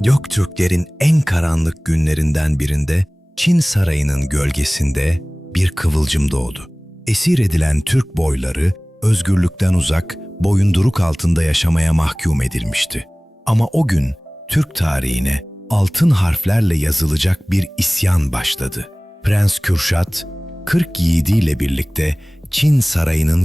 Göktürklerin en karanlık günlerinden birinde Çin sarayının gölgesinde bir kıvılcım doğdu. Esir edilen Türk boyları özgürlükten uzak, boyunduruk altında yaşamaya mahkum edilmişti. Ama o gün Türk tarihine altın harflerle yazılacak bir isyan başladı. Prens Kürşat, 40 yiğidiyle birlikte Çin sarayının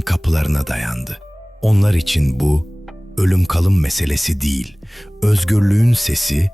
kapılarına dayandı. Onlar için bu ölüm kalım meselesi değil, özgürlüğün sesi,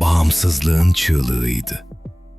bağımsızlığın çığlığıydı.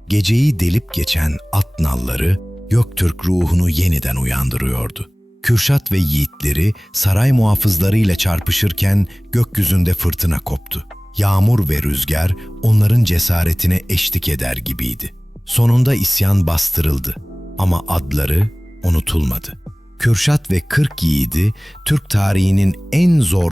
Geceyi delip geçen at nalları Göktürk ruhunu yeniden uyandırıyordu. Kürşat ve yiğitleri saray muhafızlarıyla çarpışırken gökyüzünde fırtına koptu. Yağmur ve rüzgar onların cesaretine eşlik eder gibiydi. Sonunda isyan bastırıldı ama adları unutulmadı. Kürşat ve 40 yiğidi Türk tarihinin en zor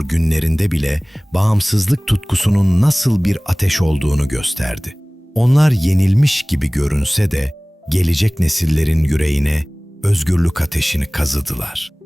günlerinde bile bağımsızlık tutkusunun nasıl bir ateş olduğunu gösterdi. Onlar yenilmiş gibi görünse de gelecek nesillerin yüreğine özgürlük ateşini kazıdılar.